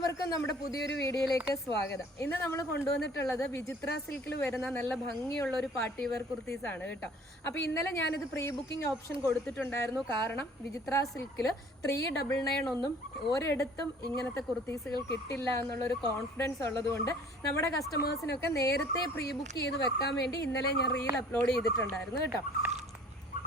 എല്ലാവർക്കും നമ്മുടെ പുതിയൊരു വീഡിയോയിലേക്ക് സ്വാഗതം. ഇന്ന് നമ്മൾ കൊണ്ടുവന്നിട്ടുള്ളത് വിചിത്ര സിൽക്കിൽ വരുന്ന നല്ല ഭംഗിയുള്ള ഒരു പാർട്ടി വെയർ കുർത്തീസ് ആണ് കേട്ടോ. അപ്പോൾ ഇന്നലെ ഞാനിത് പ്രീ ബുക്കിംഗ് ഓപ്ഷൻ കൊടുത്തിട്ടുണ്ടായിരുന്നു. കാരണം വിചിത്ര സിൽക്കിൽ ത്രീ ഡബിൾ നയൻ ഒന്നും ഒരിടത്തും ഇങ്ങനത്തെ കുർത്തീസുകൾ കിട്ടില്ല എന്നുള്ള ഒരു കോൺഫിഡൻസ് ഉള്ളതുകൊണ്ട് നമ്മുടെ കസ്റ്റമേഴ്സിനൊക്കെ നേരത്തെ പ്രീ ബുക്ക് ചെയ്ത് വെക്കാൻ വേണ്ടി ഇന്നലെ ഞാൻ റീൽ അപ്ലോഡ് ചെയ്തിട്ടുണ്ടായിരുന്നു കേട്ടോ.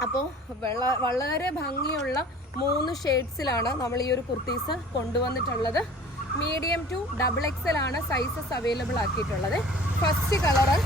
അപ്പോൾ വളരെ ഭംഗിയുള്ള മൂന്ന് ഷെയ്ഡ്സിലാണ് നമ്മൾ ഈ ഒരു കുർത്തീസ് കൊണ്ടുവന്നിട്ടുള്ളത്. മീഡിയം ടു ഡബിൾ എക്സൽ ആണ് സൈസസ് അവൈലബിൾ ആക്കിയിട്ടുള്ളത്. ഫസ്റ്റ് കളറ്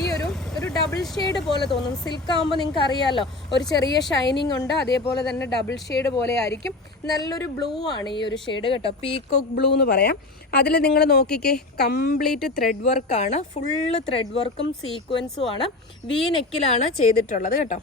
ഈ ഒരു ഒരു ഡബിൾ ഷെയ്ഡ് പോലെ തോന്നും. സിൽക്ക് ആകുമ്പോൾ നിങ്ങൾക്ക് അറിയാമല്ലോ ഒരു ചെറിയ ഷൈനിങ് ഉണ്ട് അതേപോലെ തന്നെ ഡബിൾ ഷെയ്ഡ് പോലെ ആയിരിക്കും. നല്ലൊരു ബ്ലൂ ആണ് ഈ ഒരു ഷെയ്ഡ് കേട്ടോ. പീക്കോക്ക് ബ്ലൂ എന്ന് പറയാം. അതിൽ നിങ്ങൾ നോക്കിക്കേ കംപ്ലീറ്റ് ത്രെഡ് വർക്കാണ് ഫുള്ള് ത്രെഡ് വർക്കും സീക്വൻസും ആണ്. വി നെക്കിലാണ് ചെയ്തിട്ടുള്ളത് കേട്ടോ.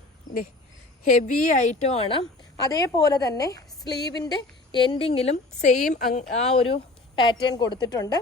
ഹെവി ഐറ്റം ആണ്. അതേപോലെ തന്നെ സ്ലീവിന്റെ എൻഡിങ്ങിലും സെയിം ആ ഒരു പാറ്റേൺ കൊടുത്തിട്ടുണ്ട്.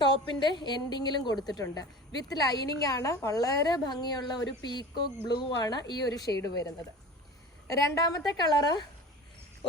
ടോപ്പിന്റെ എൻഡിങ്ങിലും കൊടുത്തിട്ടുണ്ട്. വിത്ത് ലൈനിങ് ആണ് വളരെ ഭംഗിയുള്ള ഒരു പീക്കോക്ക് ബ്ലൂ ആണ് ഈ ഒരു ഷെയ്ഡ് വരുന്നത്. രണ്ടാമത്തെ കളറ്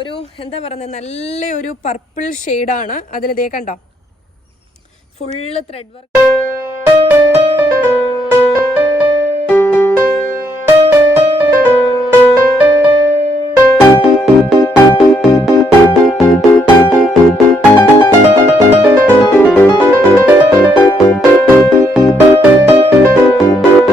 ഒരു എന്താ പറയുന്നത് നല്ലൊരു പർപ്പിൾ ഷെയ്ഡാണ് അതിൽ ഇതേ കണ്ടോ? ഫുള്ള് ത്രെഡ് വർക്ക്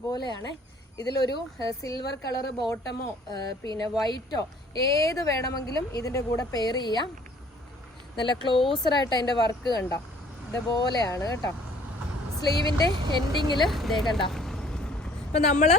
ഇതുപോലെയാണ്. ഇതിലൊരു സിൽവർ കളർ ബോട്ടമോ പിന്നെ വൈറ്റോ ഏത് വേണമെങ്കിലും ഇതിന്റെ കൂടെ പെയർ ചെയ്യാം. നല്ല ക്ലോസറായിട്ട് അതിന്റെ വർക്ക് കണ്ടോ? ഇതുപോലെയാണ് കേട്ടോ. സ്ലീവിന്റെ എൻഡിങ്ങിൽ ഇതേ കണ്ടോ? അപ്പൊ നമ്മൾ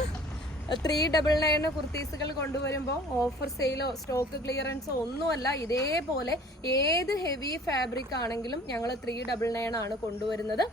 ത്രീ ഡബിൾ നയൻ കുർത്തീസുകൾ കൊണ്ടുവരുമ്പോൾ ഓഫർ സെയിലോ സ്റ്റോക്ക് ക്ലിയറൻസോ ഒന്നുമല്ല ഇതേപോലെ ഏത് ഹെവി ഫാബ്രിക് ആണെങ്കിലും ഞങ്ങൾ ത്രീ ഡബിൾ നയൻ ആണ് കൊണ്ടുവരുന്നത്.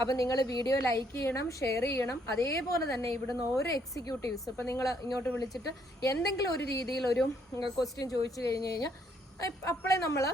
അപ്പം നിങ്ങൾ വീഡിയോ ലൈക്ക് ചെയ്യണം ഷെയർ ചെയ്യണം. അതേപോലെ തന്നെ ഇവിടുന്ന് ഓരോ എക്സിക്യൂട്ടീവ്സ് ഇപ്പം നിങ്ങൾ ഇങ്ങോട്ട് വിളിച്ചിട്ട് എന്തെങ്കിലും ഒരു രീതിയിൽ ഒരു ക്വസ്റ്റ്യൻ ചോദിച്ചു കഴിഞ്ഞു കഴിഞ്ഞാൽ അപ്പോഴേ നമ്മൾ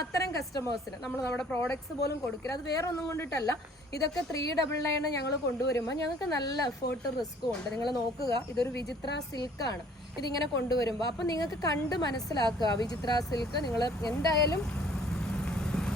അത്തരം കസ്റ്റമേഴ്സിന് നമ്മൾ നമ്മുടെ പ്രോഡക്ട്സ് പോലും കൊടുക്കില്ല. അത് വേറെ ഒന്നും കൊണ്ടിട്ടല്ല. ഇതൊക്കെ ത്രീ ഡബിൾ നയൻ ഞങ്ങൾ കൊണ്ടുവരുമ്പോൾ ഞങ്ങൾക്ക് നല്ല എഫേർട്ട് റിസ്ക്കും ഉണ്ട്. നിങ്ങൾ നോക്കുക ഇതൊരു വിചിത്ര സിൽക്കാണ് ഇതിങ്ങനെ കൊണ്ടുവരുമ്പോൾ അപ്പം നിങ്ങൾക്ക് കണ്ട് മനസ്സിലാക്കുക വിചിത്ര സിൽക്ക് നിങ്ങൾ എന്തായാലും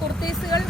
കുർത്തീസുകൾ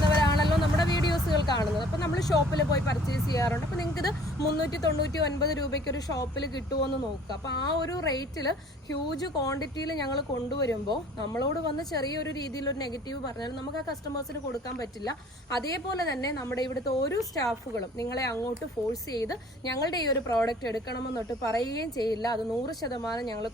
യൂസ് ചെയ്യുന്നവരാണല്ലോ നമ്മുടെ വീഡിയോസുകൾ കാണുന്നത്. അപ്പോൾ നമ്മൾ ഷോപ്പിൽ പോയി പർച്ചേസ് ചെയ്യാറുണ്ട്. അപ്പോൾ നിങ്ങൾക്കിത് മുന്നൂറ്റി തൊണ്ണൂറ്റി ഒൻപത് രൂപയ്ക്ക് ഒരു ഷോപ്പിൽ കിട്ടുമോ എന്ന് നോക്കുക. അപ്പോൾ ആ ഒരു റേറ്റിൽ ഹ്യൂജ് ക്വാണ്ടിറ്റിയിൽ ഞങ്ങൾ കൊണ്ടുവരുമ്പോൾ നമ്മളോട് വന്ന് ചെറിയൊരു രീതിയിലൊരു നെഗറ്റീവ് പറഞ്ഞാൽ നമുക്ക് ആ കസ്റ്റമേഴ്സിന് കൊടുക്കാൻ പറ്റില്ല. അതേപോലെ തന്നെ നമ്മുടെ ഇവിടുത്തെ ഓരോ സ്റ്റാഫുകളും നിങ്ങളെ അങ്ങോട്ട് ഫോഴ്സ് ചെയ്ത് ഞങ്ങളുടെ ഈ ഒരു പ്രോഡക്റ്റ് എടുക്കണമെന്നൊട്ട് പറയുകയും ചെയ്യില്ല. അത് നൂറ് ശതമാനം ഞങ്ങൾ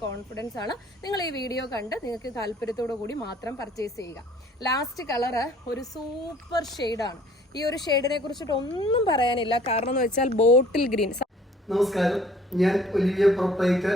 കോൺഫിഡൻസ് ആണ്. നിങ്ങൾ ഈ വീഡിയോ കണ്ട് നിങ്ങൾക്ക് താല്പര്യത്തോടു കൂടി മാത്രം പർച്ചേസ് ചെയ്യുക. ലാസ്റ്റ് കളറ് ഒരു സൂപ്പർ ഷെയ്ഡാണ്. ഈ ഒരു ഷെയ്ഡിനെ കുറിച്ചിട്ട് ഒന്നും പറയാനില്ല. കാരണം എന്ന് വെച്ചാൽ ബോട്ടിൽ ഗ്രീൻ. നമസ്കാരം. ഞാൻ ഒലിവിയ പ്രൊപ്പറേറ്റർ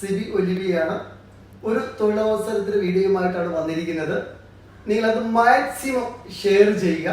സിബി ഒലിവിയാണ്. ഒരു തൊഴിലവസരത്തിന് വീഡിയോയുമായിട്ടാണ് വന്നിരിക്കുന്നത്. നിങ്ങൾ അത് മാക്സിമം ഷെയർ ചെയ്യുക.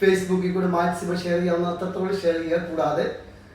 ഫേസ്ബുക്കിൽ കൂടെ മാക്സിമം ഷെയർ ചെയ്യാവുന്ന അത്രത്തോളം ഷെയർ ചെയ്യുക. കൂടാതെ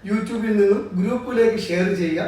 യൂട്യൂബിൽ നിന്നും ഗ്രൂപ്പിലേക്ക് ഷെയർ ചെയ്യുക.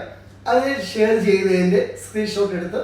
അതിനെ ഷെയർ ചെയ്തതിന്റെ സ്ക്രീൻഷോട്ട് എടുത്ത്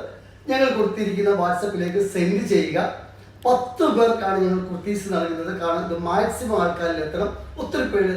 ഞങ്ങൾ കൊടുത്തിരിക്കുന്ന വാട്സപ്പിലേക്ക് സെൻഡ് ചെയ്യുക. പത്ത് പേർക്കാണ് ഞങ്ങൾ കുർത്തീസ് നൽകുന്നത്. കാരണം ഇത് മാക്സിമം ആൾക്കാരിൽ എത്തണം. ഒത്തിരി പേര്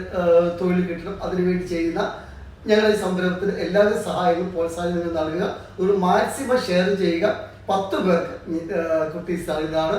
തൊഴിൽ കിട്ടണം. അതിനുവേണ്ടി ചെയ്യുന്ന ഞങ്ങളുടെ ഈ സംരംഭത്തിന് എല്ലാവിധ സഹായങ്ങളും പ്രോത്സാഹനങ്ങളും നൽകുക. ഒരു മാക്സിമം ഷെയർ ചെയ്യുക. പത്ത് പേർക്ക് കുർത്തീസ് നൽകുന്നതാണ്.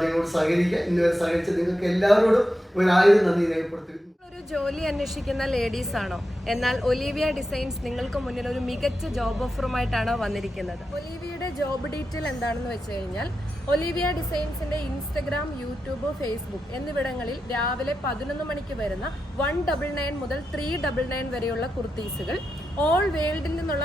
നിങ്ങളോട് സഹകരിക്കുക. ഇന്നുവരെ സഹകരിച്ച നിങ്ങൾക്ക് എല്ലാവരോടും ഒരായിരം നന്ദി രേഖപ്പെടുത്തുന്നു. ജോലി അന്വേഷിക്കുന്ന ലേഡീസ് ആണോ? എന്നാൽ ഒലീവിയ ഡിസൈൻസ് നിങ്ങൾക്ക് മുന്നിൽ ഒരു മികച്ച ജോബ് ഓഫറുമായിട്ടാണ് വന്നിരിക്കുന്നത്. ഒലീവിയയുടെ ജോബ് ഡീറ്റെയിൽ എന്താണെന്ന് വെച്ച് കഴിഞ്ഞാൽ ഒലീവിയ ഡിസൈൻസിന്റെ ഇൻസ്റ്റഗ്രാം യൂട്യൂബ് ഫേസ്ബുക്ക് എന്നിവിടങ്ങളിൽ രാവിലെ പതിനൊന്ന് മണിക്ക് വരുന്ന വൺ ഡബിൾ നയൻ മുതൽ ത്രീ ഡബിൾ നയൻ വരെയുള്ള കുർത്തീസുകൾ ഓൾ വേൾഡിൽ നിന്നുള്ള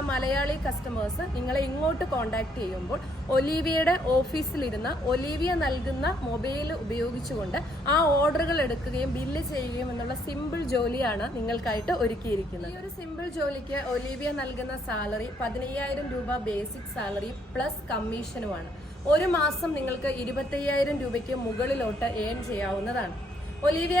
മലയാളി കസ്റ്റമേഴ്സ് നിങ്ങളെ ഇങ്ങോട്ട് കോൺടാക്ട് ചെയ്യുമ്പോൾ ഒലീവിയയുടെ ഓഫീസിലിരുന്ന് ഒലീവിയ നൽകുന്ന മൊബൈൽ ഉപയോഗിച്ചുകൊണ്ട് ആ ഓർഡറുകൾ എടുക്കുകയും ബില്ല് ചെയ്യുകയും എന്നുള്ള സിമ്പിൾ ജോലിയാണ് നിങ്ങൾക്കായിട്ട് ഒരുക്കിയിരിക്കുന്നത്. ഈ ഒരു സിമ്പിൾ ജോലിക്ക് ഒലീവിയ നൽകുന്ന സാലറി പതിനയ്യായിരം രൂപ ബേസിക് സാലറി പ്ലസ് കമ്മീഷനുമാണ് ഒരു മാസം നിങ്ങൾക്ക് ഇരുപത്തയ്യായിരം രൂപയ്ക്ക് മുകളിലോട്ട് ഏൺ ചെയ്യാവുന്നതാണ്. ഒലീവിയ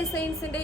ഡിസൈൻസിന്റെ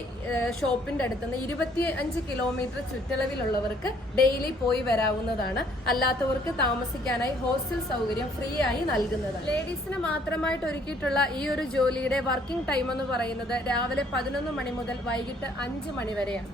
ഷോപ്പിന്റെ അടുത്തുനിന്ന് ഇരുപത്തി അഞ്ച് കിലോമീറ്റർ ചുറ്റളവിലുള്ളവർക്ക് ഡെയിലി പോയി വരാവുന്നതാണ്. അല്ലാത്തവർക്ക് താമസിക്കാനായി ഹോസ്റ്റൽ സൗകര്യം ഫ്രീ ആയി നൽകുന്നതാണ് ലേഡീസിന് മാത്രമായിട്ട് ഒരുക്കിയിട്ടുള്ള ഈ ഒരു ജോലിയുടെ വർക്കിംഗ് ടൈം എന്ന് പറയുന്നത് രാവിലെ പതിനൊന്ന് മണി മുതൽ വൈകിട്ട് അഞ്ച് മണി വരെയാണ്.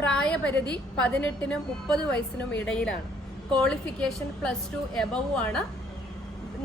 പ്രായപരിധി പതിനെട്ടിനും മുപ്പത് വയസ്സിനും ഇടയിലാണ്. ക്വാളിഫിക്കേഷൻ പ്ലസ് ടു എബവ് ആണ്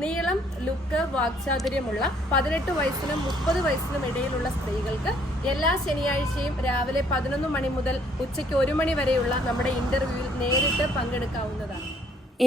നീളം ലുക്ക് വാക്ചാതുര്യമുള്ള പതിനെട്ട് വയസ്സിനും മുപ്പത് വയസ്സിനും ഇടയിലുള്ള സ്ത്രീകൾക്ക് എല്ലാ ശനിയാഴ്ചയും രാവിലെ പതിനൊന്ന് മണി മുതൽ ഉച്ചയ്ക്ക് ഒരു മണി വരെയുള്ള നമ്മുടെ ഇന്റർവ്യൂവിൽ നേരിട്ട് പങ്കെടുക്കാവുന്നതാണ്.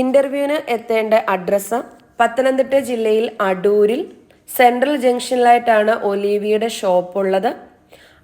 ഇന്റർവ്യൂവിന് എത്തേണ്ട അഡ്രസ്സ് പത്തനംതിട്ട ജില്ലയിൽ അടൂരിൽ സെൻട്രൽ ജംഗ്ഷനിലായിട്ടാണ് ഒലീവിയുടെ ഷോപ്പ് ഉള്ളത്.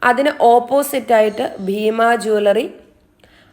അതിന് ഓപ്പോസിറ്റായിട്ട് ഭീമ ജ്വല്ലറി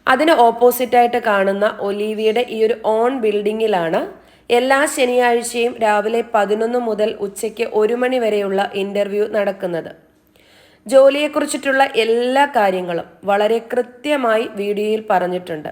അതിന് ഓപ്പോസിറ്റായിട്ട് കാണുന്ന ഒലീവിയുടെ ഈ ഒരു ഓൺ ബിൽഡിങ്ങിലാണ് എല്ലാ ശനിയാഴ്ചയും രാവിലെ പതിനൊന്ന് മുതൽ ഉച്ചയ്ക്ക് ഒരു മണി വരെയുള്ള ഇന്റർവ്യൂ നടക്കുന്നത്. ജോലിയെക്കുറിച്ചിട്ടുള്ള എല്ലാ കാര്യങ്ങളും വളരെ കൃത്യമായി വീഡിയോയിൽ പറഞ്ഞിട്ടുണ്ട്.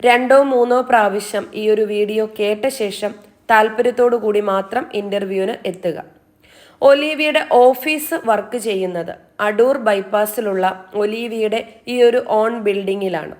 രണ്ടോ മൂന്നോ പ്രാവശ്യം ഈ ഒരു വീഡിയോ കേട്ട ശേഷം താല്പര്യത്തോടു കൂടി മാത്രം ഇന്റർവ്യൂവിന് എത്തുക. ഒലീവിയുടെ ഓഫീസ് വർക്ക് ചെയ്യുന്നത് അടൂർ ബൈപ്പാസിലുള്ള ഒലീവിയുടെ ഈ ഒരു ഓൺ ബിൽഡിങ്ങിലാണ്.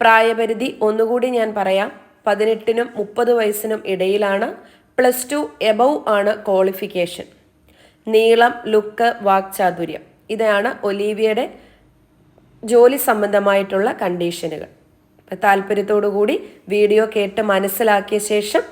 പ്രായപരിധി ഒന്നുകൂടി ഞാൻ പറയാം. പതിനെട്ടിനും മുപ്പത് വയസ്സിനും ഇടയിലാണ് പ്ലസ് ടു എബവ് ആണ് ക്വാളിഫിക്കേഷൻ നീളം ലുക്ക് വാക്ചാതുര്യം ഇതാണ് ഒലീവിയയുടെ ജോലി സംബന്ധമായിട്ടുള്ള കണ്ടീഷനുകൾ താല്പര്യത്തോടു കൂടി വീഡിയോ കേട്ട് മനസ്സിലാക്കിയ ശേഷം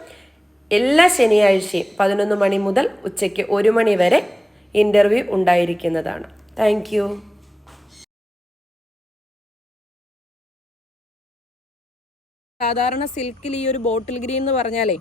എല്ലാ ശനിയാഴ്ചയും പതിനൊന്ന് മണി മുതൽ ഉച്ചയ്ക്ക് ഒരു മണി വരെ ഇന്റർവ്യൂ ഉണ്ടായിരിക്കുന്നതാണ്. താങ്ക് സാധാരണ സിൽക്കിൽ ഈ ഒരു ബോട്ടിൽ ഗ്രീൻ എന്ന് പറഞ്ഞാലേ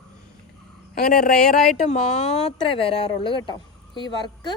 അങ്ങനെ റെയറായിട്ട് മാത്രമേ വരാറുള്ളൂ കേട്ടോ. ഈ വർക്ക്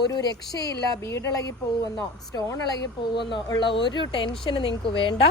ഒരു രക്ഷയില്ല വീടിളകി പോകുമെന്നോ സ്റ്റോൺ ഇളകി പോകുമെന്നോ ഉള്ള ഒരു ടെൻഷന് നിങ്ങൾക്ക് വേണ്ട.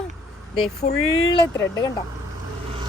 ദേ ഫുള്ള് ത്രെഡ് കണ്ടോ?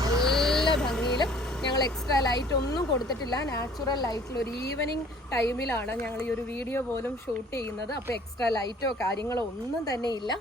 നല്ല ഭംഗിയിലും ഞങ്ങൾ എക്സ്ട്രാ ലൈറ്റ് ഒന്നും കൊടുത്തിട്ടില്ല. നാച്ചുറൽ ലൈറ്റിൽ ഒരു ഈവനിങ് ടൈമിലാണ് ഞങ്ങൾ ഈ ഒരു വീഡിയോ പോലും ഷൂട്ട് ചെയ്യുന്നത്. അപ്പോൾ എക്സ്ട്രാ ലൈറ്റോ കാര്യങ്ങളോ ഒന്നും തന്നെ ഇല്ല.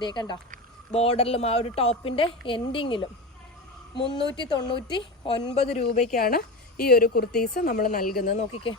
ദേ കണ്ടോ? ബോർഡറിലും ആ ഒരു ടോപ്പിന്റെ എൻഡിങ്ങിലും മുന്നൂറ്റി തൊണ്ണൂറ്റി ഒൻപത് രൂപയ്ക്കാണ് ഈ ഒരു കുർത്തീസ് നമ്മൾ നൽകുന്നത്. നോക്കിക്കേ.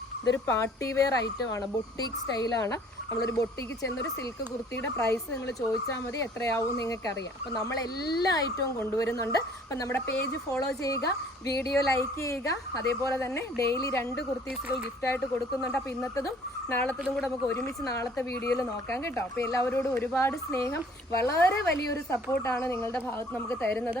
ഇതൊരു പാർട്ടി വെയർ ഐറ്റം ആണ്. ബൊട്ടീക്ക് സ്റ്റൈലാണ് നമ്മളൊരു ബൊട്ടീക്ക് ചെന്നൊരു സിൽക്ക് കുർത്തിയുടെ പ്രൈസ് നിങ്ങൾ ചോദിച്ചാൽ മതി എത്രയാവും നിങ്ങൾക്കറിയാം. അപ്പം നമ്മൾ എല്ലാ ഐറ്റവും കൊണ്ടുവരുന്നുണ്ട്. അപ്പം നമ്മുടെ പേജ് ഫോളോ ചെയ്യുക വീഡിയോ ലൈക്ക് ചെയ്യുക. അതേപോലെ തന്നെ ഡെയിലി രണ്ട് കുർത്തീസുകൾ ഗിഫ്റ്റായിട്ട് കൊടുക്കുന്നുണ്ട്. അപ്പോൾ ഇന്നത്തതും നാളത്തതും കൂടെ നമുക്ക് ഒരുമിച്ച് നാളത്തെ വീഡിയോയിൽ നോക്കാം കേട്ടോ. അപ്പോൾ എല്ലാവരോടും ഒരുപാട് സ്നേഹം. വളരെ വലിയൊരു സപ്പോർട്ടാണ് നിങ്ങളുടെ ഭാഗത്ത് നമുക്ക് തരുന്നത്.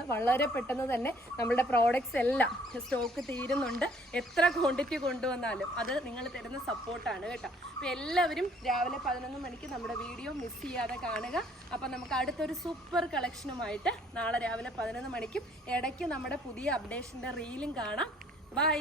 വളരെ പെട്ടെന്ന് തന്നെ നമ്മളുടെ പ്രോഡക്റ്റ്സ് എല്ലാം സ്റ്റോക്ക് തീരുന്നുണ്ട്. എത്ര ക്വാണ്ടിറ്റി കൊണ്ടുവന്നാലും അത് നിങ്ങൾ തരുന്ന സപ്പോർട്ടാണ് കേട്ടോ. അപ്പോൾ എല്ലാവരും രാവിലെ പതിനൊന്ന് മണിക്ക് നമ്മുടെ വീഡിയോ മിസ് ചെയ്യാതെ കാണുക. അപ്പം നമുക്ക് അടുത്തൊരു സൂപ്പർ കളക്ഷനുമായിട്ട് നാളെ രാവിലെ പതിനൊന്ന് മണിക്കും ഇടയ്ക്ക് നമ്മുടെ പുതിയ അപ്ഡേഷന്റെ റീലും കാണാം. ബൈ